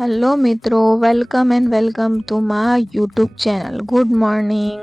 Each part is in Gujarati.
હેલો મિત્રો. Welcome and welcome to my YouTube channel good morning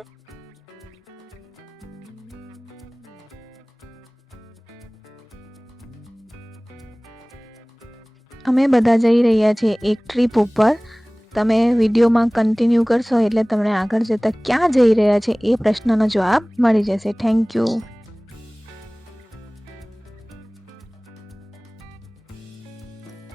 અમે બધા જઈ રહ્યા છીએ એક ટ્રીપ ઉપર. તમે વિડીયોમાં કન્ટિન્યુ કરશો એટલે તમને આગળ જતાં ક્યાં જઈ રહ્યા છે એ પ્રશ્નનો જવાબ મળી જશે. Thank you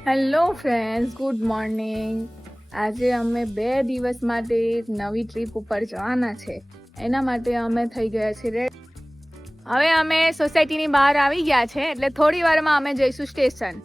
hello friends good morning આજે અમે બે દિવસ માટે એક નવી ટ્રીપ ઉપર જવાના છે. એના માટે અમે થઈ ગયા છીએ હવે અમે સોસાયટીની બહાર આવી ગયા છે, એટલે થોડી વારમાં અમે જઈશું સ્ટેશન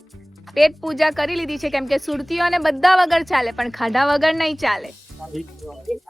પેટ પૂજા કરી લીધી છે, કેમ કે સુરતીઓને બધા વગર ચાલે, પણ ખાધા વગર નહીં ચાલે.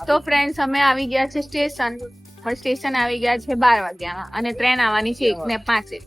તો ફ્રેન્ડ્સ અમે આવી ગયા છે સ્ટેશન પણ સ્ટેશન આવી ગયા છે બાર વાગ્યામાં, અને ટ્રેન આવવાની છે એક ને પાંચે.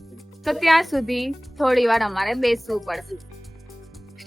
તો ત્યાં સુધી થોડી વાર અમારે બેસવું પડશે.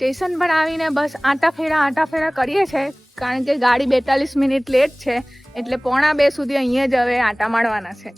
સ્ટેશન પર આવીને બસ આટા ફેરા આટા ફેરા કરીએ છીએ કારણ કે ગાડી બેતાલીસ મિનિટ લેટ છે એટલે પોણા બે સુધી અહીંયા જ હવે આટા માળવાના છે.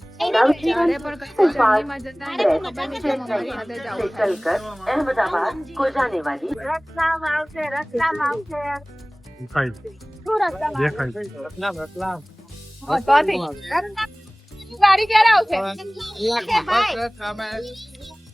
ગાડી ક્યારે આવશે?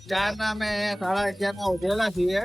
ચાર ના મેં સાડા અગિયાર ના ઉઠેલા છીએ.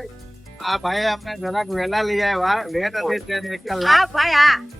આ ભાઈ અમને જરાક વહેલા લઈ આવ્યા લેટ હતી ટ્રેન એક કલાક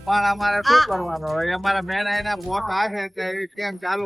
પણ અમારે શું કરવાનું હોય અમારા મેન આઈના બોસ આ છે કે કેમ ચાલુ?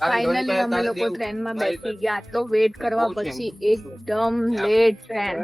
ફાઇનલી અમે લોકો ટ્રેનમાં બેસી ગયા. તો વેટ કરવા પછી એકદમ લેટ ટ્રેન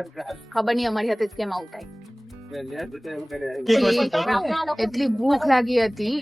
ખબર નહીં અમારી સાથે કેમ આવું થાય. એટલી ભૂખ લાગી હતી.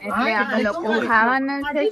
એટલે આપણે લોકો ખાવાના છે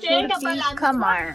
ખમણ.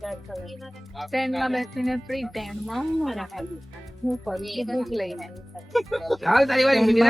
ટ્રેનમાં બેસીને ફ્રી ટાઈમમાં હું ફરું છું લઈને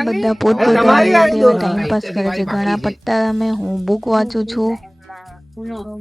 બધા પોતપોતાની રીતે ટાઈમ પાસ કરે છે ઘણા પટ્ટા અમે હું બુક વાંચું છું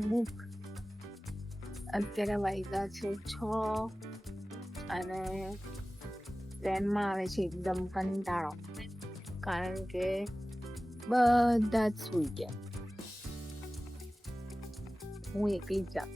બુક અત્યારે વાગ્યા છે છ અને ટ્રેનમાં આવે છે એકદમ કંટાળો કારણ કે બધા જ સુઈ ગયા હું એકલી જ જાગ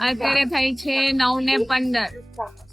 અત્યારે થઈ છે નવ ને પંદર.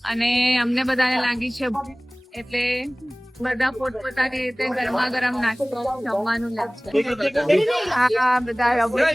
અને અમને બધાને લાગી છે એટલે બધા પોતપોતાની રીતે ગરમા ગરમ નાસ્તો જમવાનું લાગશે આ બધા રબડી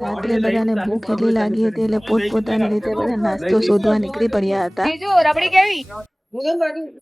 રાત્રે બધાને ભૂખ એટલી લાગી હતી એટલે પોતપોતાની રીતે બધા નાસ્તો શોધવા નીકળી પડ્યા હતા. બીજું રબડી કેવી?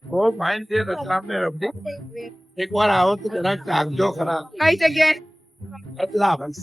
બહુ ફાઇન છે રતલામને રબડી. એક વાર આવો તો જરાક ચાખજો ખરા. કઈ જગ્યાએ?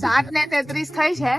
સાત ને તેત્રીસ થઈ છે.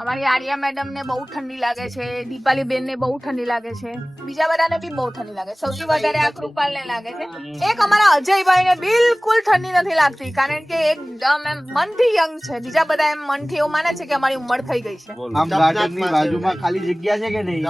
અમારી આર્યા મેડમ ને બહુ ઠંડી લાગે છે દીપાલી બેન ને બહુ ઠંડી લાગે છે બીજા બધાને બી બહુ ઠંડી લાગે છે. સૌથી વધારે આ કૃપાલ ને લાગે છે. એક અમારા અજયભાઈ ને બિલકુલ ઠંડી નથી લાગતી કારણ કે એકદમ એમ મનથી યંગ છે. બીજા બધા એમ મનથી એવું માને છે કે અમારી ઉંમર થઈ ગઈ છે. આમ ગાર્ડનની બાજુમાં ખાલી જગ્યા છે કે નહીં?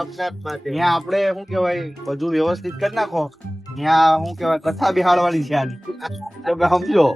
ત્યાં આપણે શું કેવાય બધું વ્યવસ્થિત કરી નાખો. ત્યાં શું કેવાય કથા બિહાડવાની છે આની. તમે સમજો.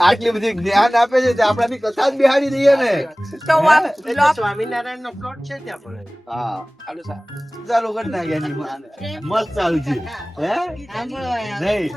આટલી બધી જ્ઞાન આપે છે આપણાની કથા જ બિહાડી દઈએ ને. સ્વામિનારાયણ નો પ્લોટ છે ત્યાં પણ. હા. ચાલુ કરી નાખ્યા એની મસ્ત ચાલુ છે. હે? નહીં.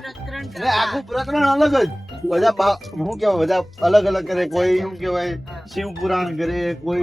આખું પ્રકરણ અલગ જ. બધા શું કેવાય બધા અલગ અલગ કરે. કોઈ શું કેવાય શિવ પુરાણ કરે કોઈ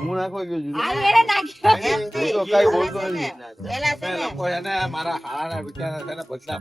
હું નાખવા ગયો છું હું તો કાંઈ બોલતો નથી. મેં લોકો એને મારા હારા વિચાર એને બદલાવ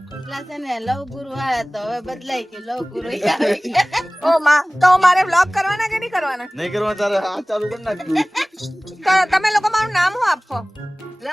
ઓ માં તો મારે બ્લોગ કરવાના કે નહીં કરવાના? નહીં કરવા તારે આ ચાલુ કરી નાખ્યું તમે લોકો મારું નામ હું આપો?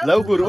લવ ગુરુ.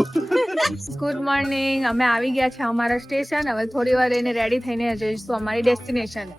ગુડ મોર્નિંગ અમે આવી ગયા છે અમારા સ્ટેશન. હવે થોડી વાર એને રેડી થઈને જઈશું. અમારી ડેસ્ટિનેશન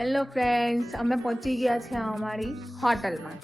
હેલો ફ્રેન્ડ્સ અમે પહોંચી ગયા છે અમારી હોટલમાં.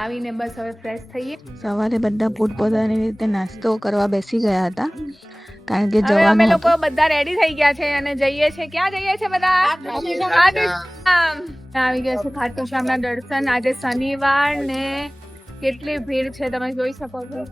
આવીને બસ હવે ફ્રેશ થઈએ. સવારે બધા પોતપોતાની રીતે નાસ્તો કરવા બેસી ગયા હતા. કારણ કે જવાનું અમે લોકો બધા રેડી થઈ ગયા છે અને જઈએ છે ક્યાં જઈએ છે બધા. આવી ગયા છે ખાટુ શ્યામના દર્શન. આજે શનિવાર ને કેટલી ભીડ છે તમે જોઈ શકો છો.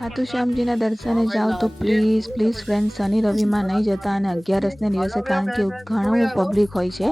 ખાતુશ્યામજીના દર્શને જાઓ તો પ્લીઝ પ્લીઝ ફ્રેન્ડ શનિ રવિમાં નહીં જતા અને અગિયારસને દિવસે કારણ કે ઘણું પબ્લિક હોય છે.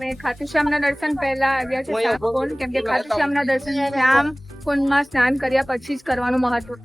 મેં ખાટુ શ્યામના દર્શન પહેલા આવ્યા છે શ્યામ કુંડ. કેમ કે ખાતુશ્યામના દર્શન શ્યામ કુંડમાં સ્નાન કર્યા પછી જ કરવાનું મહત્વ.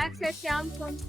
આ છે શ્યામ કુંડ.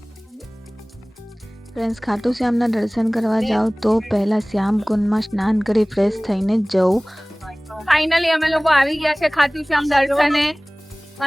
ફ્રેન્ડ્સ ખાટુ શ્યામના દર્શન કરવા જાઓ તો પહેલા શ્યામ કુંડમાં સ્નાન કરી ફ્રેશ થઈને જવું. ફાઇનલી અમે લોકો આવી ગયા છે ખાટુ શ્યામ દર્શને.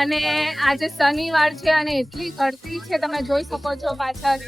અને આજે શનિવાર છે અને એટલી ગળતી છે તમે જોઈ શકો છો પાછળ.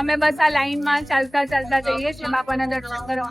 અમે બસ આ લાઈનમાં ચાલતા ચાલતા જઈએ છીએ બાપાના દર્શન કરવા.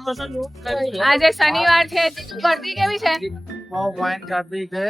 આજે શનિવાર છે ગળતી કેવી છે? બહુ ફાઇન કરતી છે.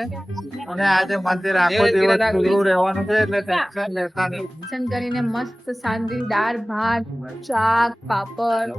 અને આજે મંદિર આખો દિવસ ખુલ્લું રહેવાનું છે એટલે ટેન્શન લેતા નહીં. દર્શન કરીને મસ્ત શાંતિ દાળ ભાત શાક પાપડ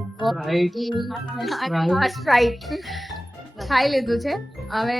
સ્પ્રાઇટ ખાઈ લીધું છે. હવે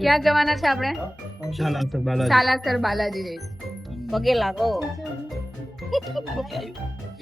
ક્યાં જવાના છે આપણે? સાલાસર બાલાજી. જઈશું પગે લાગો.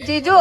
જીજુ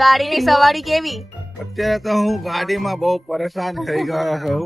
ગાડીની સવારી કેવી? અત્યારે તો હું ગાડીમાં બહુ પરેશાન થઈ ગયો છું.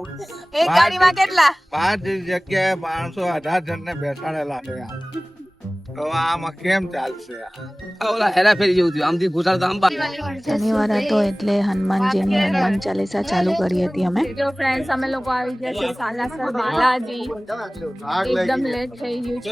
એક ગાડીમાં કેટલા? પાંચ જગ્યાએ માણસો અઢાર જણ ને બેસાડેલા છે. આમાં કેમ ચાલશે ઓલા હેરાફેરી જેવું થયું. આમથી ઘૂસાડ તો આમ શનિવાર હતો એટલે હનુમાનજીની હનુમાન ચાલીસા ચાલુ કરી હતી અમે. જો ફ્રેન્ડ્સ અમે લોકો આવી ગયા છે સાલાસર બાલાજી. એકદમ લેટ થઈ ગયું છે.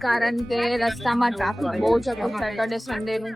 કારણ કે રસ્તામાં ટ્રાફિક બહુ જ હતો. સેટરડે સન્ડે નું.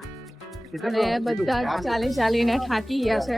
અને બધા ચાલી ચાલીને થાકી ગયા છે.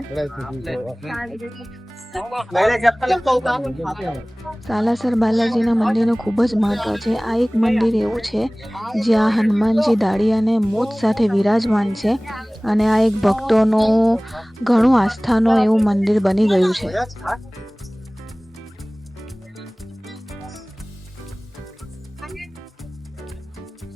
સાલાસર બાલાજીના મંદિરનું ખૂબ જ મહત્વ છે. આ એક મંદિર એવું છે જ્યાં હનુમાનજી દાડી અને મોત સાથે વિરાજમાન છે અને આ એક ભક્તોનું ઘણું આસ્થાનું એવું મંદિર બની ગયું છે.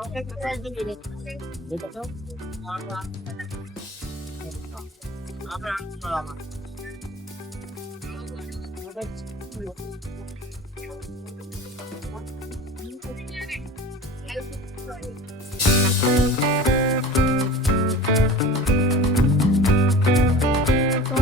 તો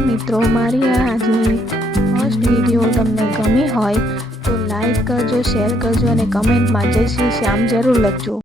મિત્રો, મારી આ આજની ફર્સ્ટ વીડિયો તમને ગમી હોય તો લાઈક કરજો શેર કરજો અને કમેન્ટમાં જય શ્રી શ્યામ જરૂર લખજો.